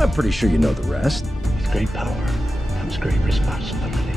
I'm pretty sure you know the rest. With great power comes great responsibility.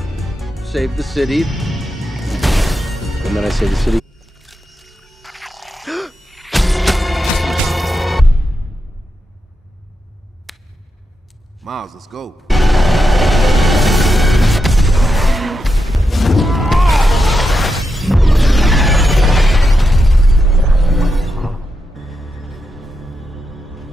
Save the city. And then I save the city. Miles, let's go.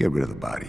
Get rid of the body.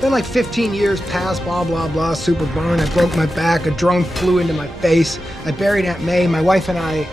Then like 15 years passed, blah, blah, blah, super burn. I broke my back, a drone flew into my face. I buried Aunt May, my wife and I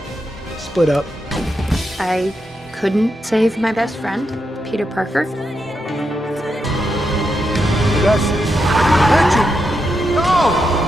split up. I couldn't save my best friend, Peter Parker. Yes. Attention! No! Oh.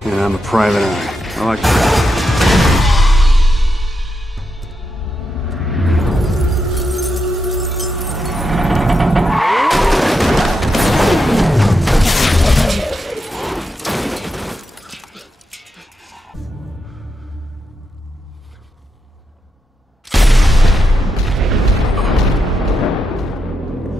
And I'm a private eye. I like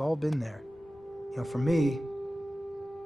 We've all been there. You know, for me,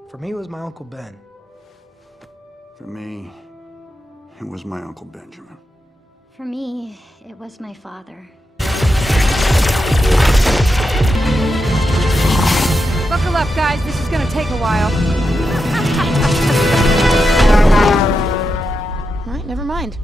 for me, it was my Uncle Ben. For me, it was my Uncle Benjamin. For me, it was my father. Buckle up, guys. This is gonna take a while. All right, never mind.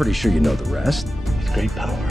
Pretty sure you know the rest. With great power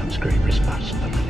comes great responsibility.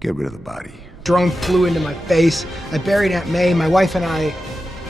Get rid of the body. Drone flew into my face. I buried Aunt May, my wife and I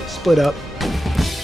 split up.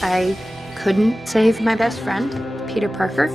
I couldn't save my best friend, Peter Parker.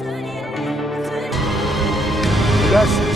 Yes.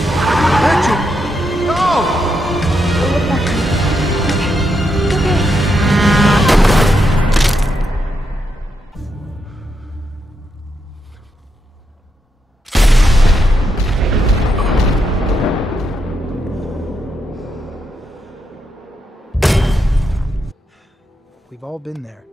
We've all been there.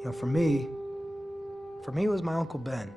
You know, for me, for me, it was my Uncle Ben.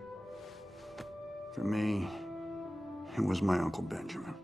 For me, it was my Uncle Benjamin.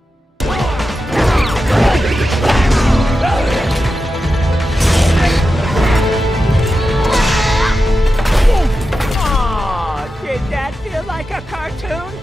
Aw, did that feel like a cartoon?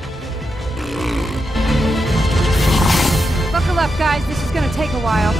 Buckle up, guys. This is gonna take a while.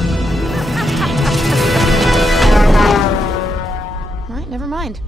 Never mind.